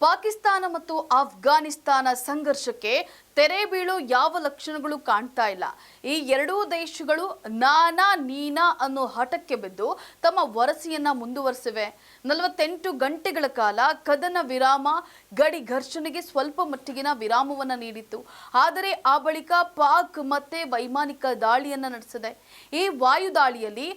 ಪಾಕಿಸ್ತಾನ ಮತ್ತು ಆಫ್ಘಾನಿಸ್ತಾನ ಸಂಘರ್ಷಕ್ಕೆ ತೆರೆ ಬೀಳು ಯಾವ ಲಕ್ಷಣಗಳು ಕಾಣ್ತಾ ಇಲ್ಲ. ಈ ಎರಡೂ ದೇಶಗಳು ನಾನಾ ನೀನಾ ಅನ್ನೋ ಹಠಕ್ಕೆ ಬಿದ್ದು ತಮ್ಮ ವರಸೆಯನ್ನ ಮುಂದುವರೆಸಿವೆ. ನಲವತ್ತೆಂಟು ಗಂಟೆಗಳ ಕಾಲ ಕದನ ವಿರಾಮ ಗಡಿ ಘರ್ಷಣೆಗೆ ಸ್ವಲ್ಪ ಮಟ್ಟಿಗಿನ ವಿರಾಮವನ್ನ ನೀಡಿತ್ತು. ಆದರೆ ಆ ಬಳಿಕ ಪಾಕ್ ಮತ್ತೆ ವೈಮಾನಿಕ ದಾಳಿಯನ್ನ ನಡೆಸಿದೆ. ಈ ವಾಯು ದಾಳಿಯಲ್ಲಿ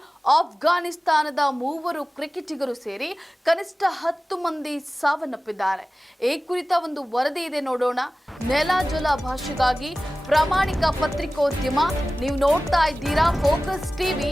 ಆಫ್ಘಾನಿಸ್ತಾನದ ಮೂವರು ಕ್ರಿಕೆಟಿಗರು ಸೇರಿ ಕನಿಷ್ಠ ಹತ್ತು ಮಂದಿ ಸಾವನ್ನಪ್ಪಿದ್ದಾರೆ. ಈ ಕುರಿತ ಒಂದು ವರದಿ ಇದೆ ನೋಡೋಣ. ನೆಲ ಜಲ ಭಾಷೆಗಾಗಿ ಪ್ರಾಮಾಣಿಕ ಪತ್ರಿಕೋದ್ಯಮ. ನೀವು ನೋಡ್ತಾ ಇದ್ದೀರಾ ಫೋಕಸ್ ಟಿವಿ.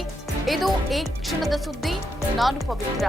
ಇದು ಈ ಕ್ಷಣದ ಸುದ್ದಿ. ನಾನು ಪವಿತ್ರ.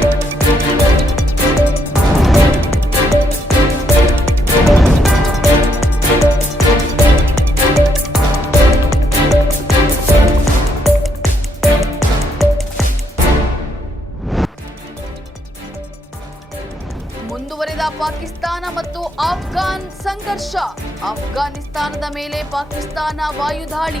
ಮುಂದುವರೆದ ಪಾಕಿಸ್ತಾನ ಮತ್ತು ಆಫ್ಘಾನ್ ಸಂಘರ್ಷ. ಆಫ್ಘಾನಿಸ್ತಾನದ ಮೇಲೆ ಪಾಕಿಸ್ತಾನ ವಾಯುದಾಳಿ.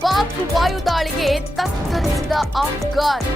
ಪಾಕ್ ವಾಯುದಾಳಿಗೆ ತತ್ತರಿಸಿದ ಆಫ್ಘಾನ್.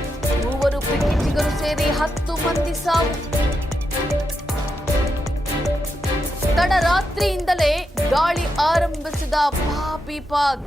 ಮೂವರು ಕ್ರಿಕೆಟಿಗರು ಸೇರಿ ಹತ್ತು ಮಂದಿ ಸಾವು. ತಡರಾತ್ರಿಯಿಂದಲೇ ದಾಳಿ ಆರಂಭಿಸಿದ ಪಾಪಿ ಪಾಕ್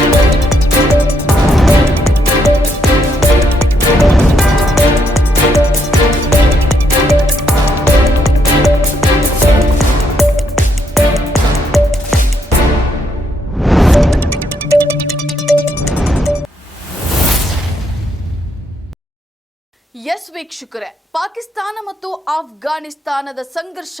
ಎಸ್ ವೀಕ್ಷಕರೇ, ಪಾಕಿಸ್ತಾನ ಮತ್ತು ಆಫ್ಘಾನಿಸ್ತಾನದ ಸಂಘರ್ಷ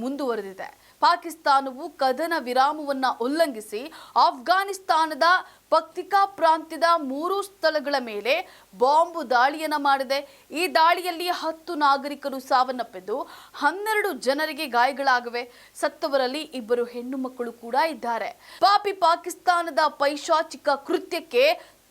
ಮುಂದುವರೆದಿದೆ. ಪಾಕಿಸ್ತಾನವು ಕದನ ವಿರಾಮವನ್ನ ಉಲ್ಲಂಘಿಸಿ ಆಫ್ಘಾನಿಸ್ತಾನದ ಪಕ್ತಿಕಾ ಪ್ರಾಂತ್ಯದ ಮೂರು ಸ್ಥಳಗಳ ಮೇಲೆ ಬಾಂಬ್ ದಾಳಿಯನ್ನ ಮಾಡಿದೆ. ಈ ದಾಳಿಯಲ್ಲಿ ಹತ್ತು ನಾಗರಿಕರು ಸಾವನ್ನಪ್ಪಿದ್ದು, ಹನ್ನೆರಡು ಜನರಿಗೆ ಗಾಯಗಳಾಗಿವೆ. ಸತ್ತವರಲ್ಲಿ ಇಬ್ಬರು ಹೆಣ್ಣು ಮಕ್ಕಳು ಕೂಡ ಇದ್ದಾರೆ. ಪಾಪಿ ಪಾಕಿಸ್ತಾನದ ಪೈಶಾಚಿಕ ಕೃತ್ಯಕ್ಕೆ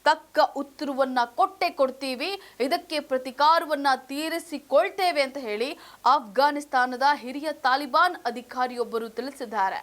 ತಕ್ಕ ಉತ್ತರವನ್ನ ಕೊಟ್ಟೆ ಕೊಡ್ತೀವಿ. ಇದಕ್ಕೆ ಪ್ರತಿಕಾರವನ್ನ ತೀರಿಸಿಕೊಳ್ತೇವೆ ಅಂತ ಹೇಳಿ ಅಫ್ಘಾನಿಸ್ತಾನದ ಹಿರಿಯ ತಾಲಿಬಾನ್ ಅಧಿಕಾರಿಯೊಬ್ಬರು ತಿಳಿಸಿದ್ದಾರೆ.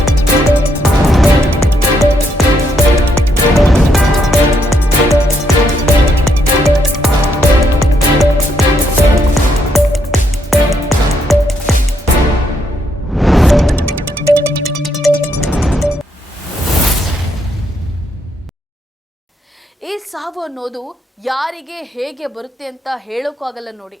ಸಾವು ಅನ್ನೋದು ಯಾರಿಗೆ ಹೇಗೆ ಬರುತ್ತೆ ಅಂತ ಹೇಳೋಕ್ಕಾಗಲ್ಲ ನೋಡಿ.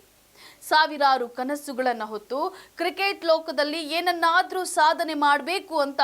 ಸಾವಿರಾರು ಕನಸುಗಳನ್ನ ಹೊತ್ತು ಕ್ರಿಕೆಟ್ ಲೋಕದಲ್ಲಿ ಏನನ್ನಾದರೂ ಸಾಧನೆ ಮಾಡಬೇಕು ಅಂತ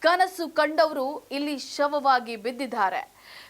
ಕನಸು ಕಂಡವರು ಇಲ್ಲಿ ಶವವಾಗಿ ಬಿದ್ದಿದ್ದಾರೆ.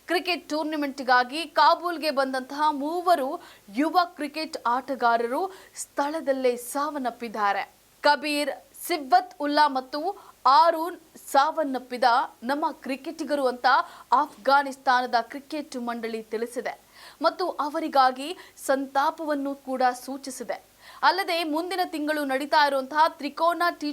ಕ್ರಿಕೆಟ್ ಟೂರ್ನಿಮೆಂಟ್ಗಾಗಿ ಕಾಬೂಲ್ಗೆ ಬಂದಂತಹ ಮೂವರು ಯುವ ಕ್ರಿಕೆಟ್ ಆಟಗಾರರು ಸ್ಥಳದಲ್ಲೇ ಸಾವನ್ನಪ್ಪಿದ್ದಾರೆ. ಕಬೀರ್, ಸಿಬ್ಬತ್ ಉಲ್ಲಾ ಮತ್ತು ಆರೂನ್ ಸಾವನ್ನಪ್ಪಿದ ನಮ್ಮ ಕ್ರಿಕೆಟಿಗರು ಅಂತ ಆಫ್ಘಾನಿಸ್ತಾನದ ಕ್ರಿಕೆಟ್ ಮಂಡಳಿ ತಿಳಿಸಿದೆ. ಮತ್ತು ಅವರಿಗಾಗಿ ಸಂತಾಪವನ್ನು ಕೂಡ ಸೂಚಿಸಿದೆ. ಅಲ್ಲದೆ ಮುಂದಿನ ತಿಂಗಳು ನಡೀತಾ ಇರುವಂತಹ ತ್ರಿಕೋನ ಟಿ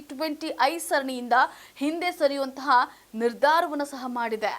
ಟ್ವೆಂಟಿ ಐ ಸರಣಿಯಿಂದ ಹಿಂದೆ ಸರಿಯುವಂತಹ ನಿರ್ಧಾರವನ್ನು ಸಹ ಮಾಡಿದೆ.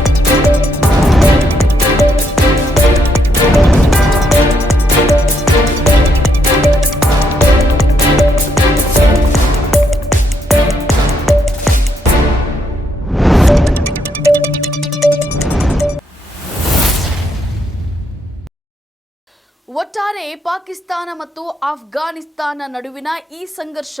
ಒಟ್ಟಾರೆ ಪಾಕಿಸ್ತಾನ ಮತ್ತು ಆಫ್ಘಾನಿಸ್ತಾನ ನಡುವಿನ ಈ ಸಂಘರ್ಷ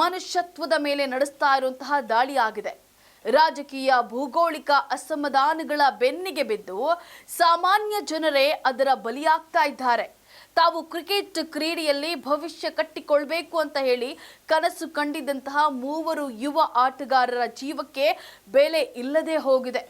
ಮನುಷ್ಯತ್ವದ ಮೇಲೆ ನಡೆಸ್ತಾ ಇರುವಂತಹ ದಾಳಿಯಾಗಿದೆ. ರಾಜಕೀಯ, ಭೌಗೋಳಿಕ ಅಸಮಾಧಾನಗಳ ಬೆನ್ನಿಗೆ ಬಿದ್ದು ಸಾಮಾನ್ಯ ಜನರೇ ಅದರ ಬಲಿಯಾಗ್ತಾ ಇದ್ದಾರೆ. ತಾವು ಕ್ರಿಕೆಟ್ ಕ್ರೀಡೆಯಲ್ಲಿ ಭವಿಷ್ಯ ಕಟ್ಟಿಕೊಳ್ಬೇಕು ಅಂತ ಹೇಳಿ ಕನಸು ಕಂಡಿದ್ದಂತಹ ಮೂವರು ಯುವ ಆಟಗಾರರ ಜೀವಕ್ಕೆ ಬೆಲೆ ಇಲ್ಲದೆ ಹೋಗಿದೆ.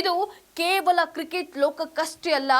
ಇದು ಕೇವಲ ಕ್ರಿಕೆಟ್ ಲೋಕಕ್ಕಷ್ಟೇ ಅಲ್ಲ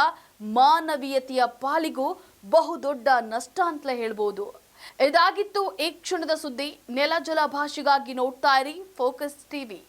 ಮಾನವೀಯತೆಯ ಪಾಲಿಗೂ ಬಹುದೊಡ್ಡ ನಷ್ಟ ಅಂತಲೇ ಹೇಳ್ಬೋದು. ಇದಾಗಿತ್ತು ಈ ಕ್ಷಣದ ಸುದ್ದಿ. ನೆಲ ಜಲ ಭಾಷೆಗಾಗಿ ನೋಡ್ತಾ ಇರಿ. Focus TV.